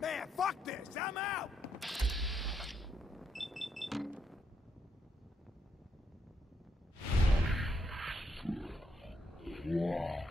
Man, fuck this! I'm out! Wow.